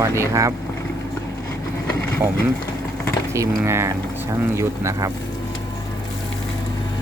วัสดีครับ ผมทีมงานช่างยุทธนะครับ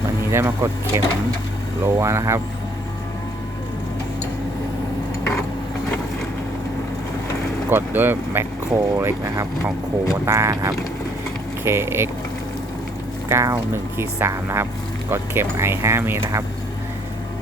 วันนี้ได้มากดเข็มโลนะครับ กดด้วยแมคโครเล็กนะครับ ของโควต้าครับ KX 91ขีด3นะครับ กดเข็ม I 5เมตรนะครับ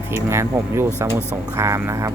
ทีมงานผมอยู่สมุทรสงครามนะครับ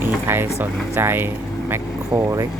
มีใครสนใจแมคโครเล็ก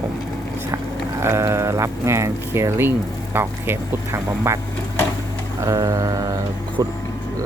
ผมรับงานเคลียร์ลิงตอกเข็มขุดถังบำบัดขุด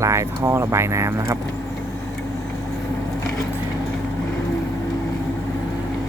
ลายท่อระบายน้ำนะครับ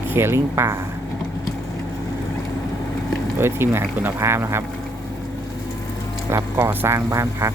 เคลียร์ลิงป่า ด้วยทีมงานคุณภาพนะครับ รับก่อสร้างบ้านพัก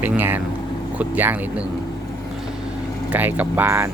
เป็นงานขุดย่างนิดหนึ่งใกล้กับบ้าน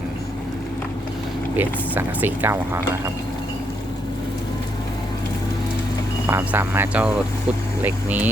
เป็ดสังกะสีเก่าของเขานะครับ ความสามารถเจ้ารถขุดเหล็กนี้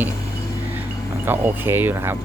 มันก็โอเคอยู่นะครับ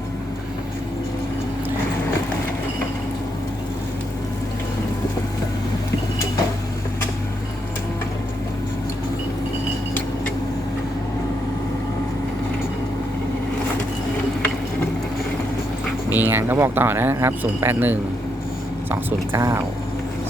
มีงานก็บอกต่อนะครับ 081 209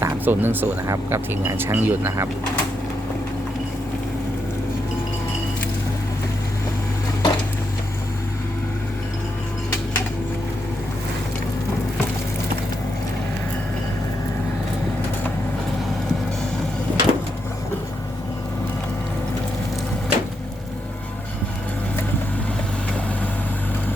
3010 นะครับ กับทีมงานช่างหยุดนะครับ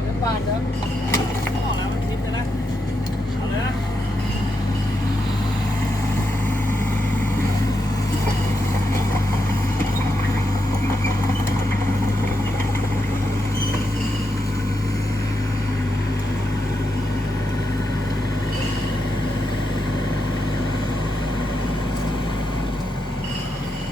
我们办的。